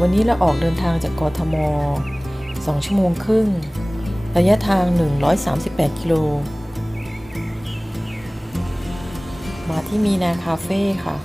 วันนี้เราออกเดินทางจากกทม 2 ชั่วโมงครึ่ง ระยะทาง 138 กิโล มาที่มีนาคาเฟ่ค่ะ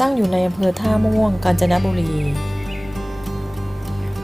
ตั้งอยู่ในอำเภอท่าม่วงกาญจนบุรี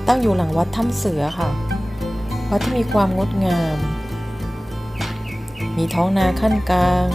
ตั้งอยู่หลังวัดถ้ำเสือค่ะ วัดที่มีความงดงาม มีท้องนาขั้นกลาง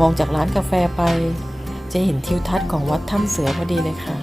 มองจากร้านกาแฟไปจะเห็นทิวทัศน์ของวัดถ้ำเสือพอดีเลยค่ะ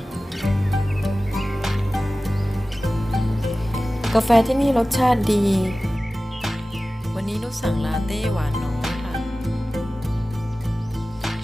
กาแฟที่นี่รสชาติดี วันนี้นุชสั่งลาเต้หวานน้อยค่ะ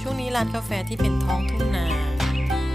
ช่วงนี้ร้านกาแฟที่เป็นท้องทุ่งนา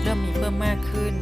เริ่มมีเพิ่มมากขึ้น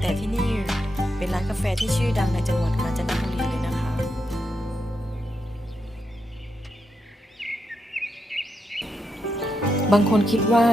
แต่ที่นี่เป็นร้านกาแฟที่ชื่อดังในจังหวัดกาญจนบุรีเลย บางคนคิดว่า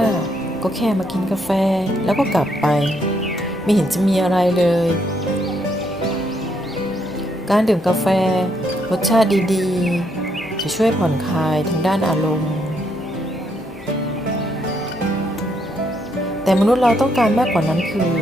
ก็แค่มากินกาแฟแล้วก็กลับไป ไม่เห็นจะมีอะไรเลย การดื่มกาแฟ รสชาติดีๆ จะช่วยผ่อนคลายทางด้านอารมณ์ แต่มนุษย์เราต้องการมากกว่านั้นคือ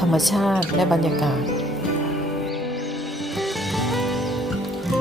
ธรรมชาติและบรรยากาศ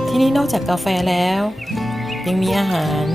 ที่นี่นอกจากกาแฟแล้ว ยังมีอาหาร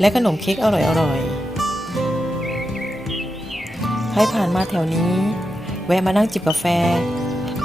และขนมเค้กอร่อยๆ ใครผ่านมาแถวนี้ แวะมานั่งจิบกาแฟ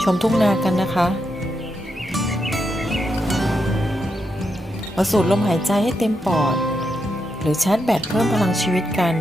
ชมทุ่งนากันนะคะ มาสูดลมหายใจให้เต็มปอด หรือชาร์จแบตเพิ่มพลังชีวิตกัน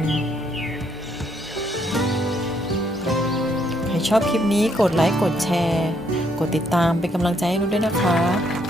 ใครชอบคลิปนี้กดไลค์ กดแชร์ กดติดตามเป็นกำลังใจให้นุชด้วยนะคะ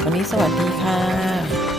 วันนี้สวัสดีค่ะ